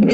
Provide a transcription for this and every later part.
I'm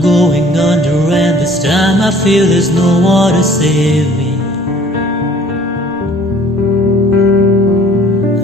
going under, and this time I feel there's no one to save me.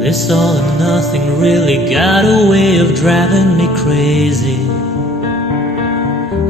This all or nothing really got a way of driving me crazy.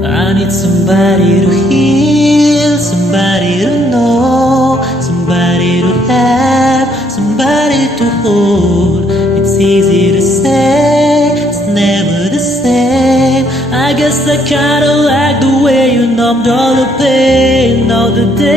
I need somebody to heal, somebody to know, somebody to have, somebody to hold. It's easy to say, it's never the same. I guess I kinda like the way you numbed all the pain. Now the day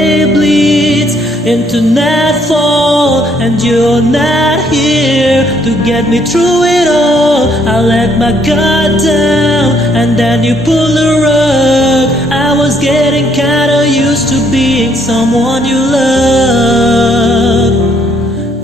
nightfall, and you're not here to get me through it all. I let my guard down, and then you pull the rug. I was getting kinda used to being someone you love.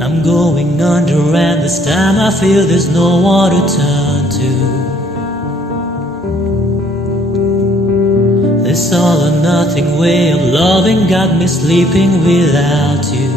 I'm going under, and this time I feel there's no one to This all or nothing way of loving got me sleeping without you.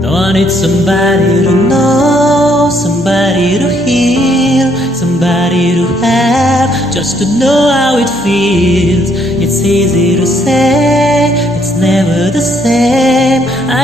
Now I need somebody to know, somebody to heal, somebody to have, just to know how it feels. It's easy to say, it's never the same.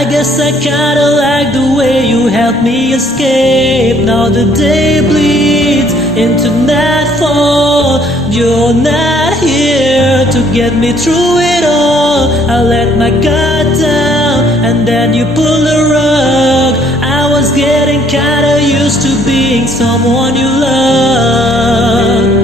I guess I kinda like the way you helped me escape. Now the day bleeds into nightfall. You're not here to get me through it all. I let my guard down, and then you pull the rug. I was getting kinda used to being someone you love.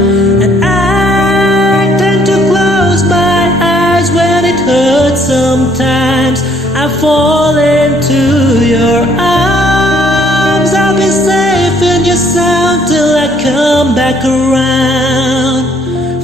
Back around.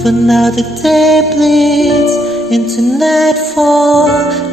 For now the day bleeds into nightfall.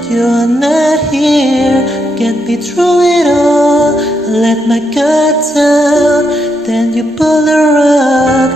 You're not here, get me through it all. Let my guard down, then you pull the rug.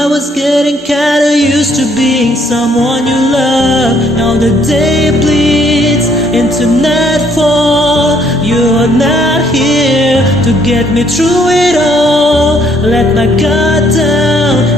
I was getting kinda used to being someone you love. Now the day bleeds into nightfall. You're not here to get me through it all. Let my guard down,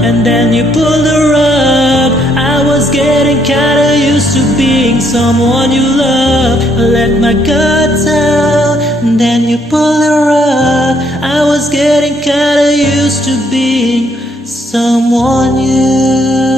and then you pull the rug. I was getting kinda used to being someone you love. I Let my guard down, and then you pull the rug. I was getting kinda used to being someone you